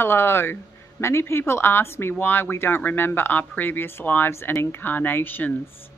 Hello. Many people ask me why we don't remember our previous lives and incarnations.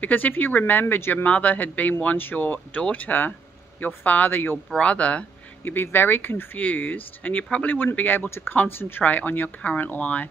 Because if you remembered your mother had been once your daughter, your father your brother, you'd be very confused and you probably wouldn't be able to concentrate on your current life.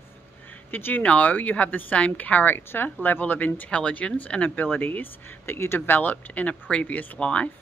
Did you know you have the same character, level of intelligence and abilities that you developed in a previous life?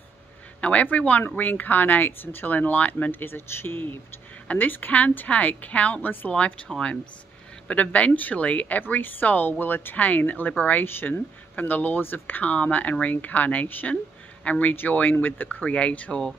Now everyone reincarnates until enlightenment is achieved and this can take countless lifetimes. But eventually, every soul will attain liberation from the laws of karma and reincarnation and rejoin with the Creator.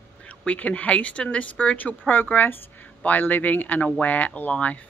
We can hasten this spiritual progress by living an aware life.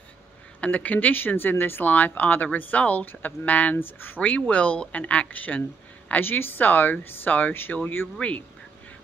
And the conditions in this life are the result of man's free will and action. As you sow, so shall you reap.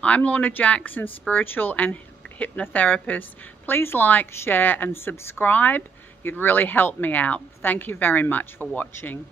I'm Lorna Jackson, spiritual and hypnotherapist. Please like, share and subscribe. You'd really help me out. Thank you very much for watching.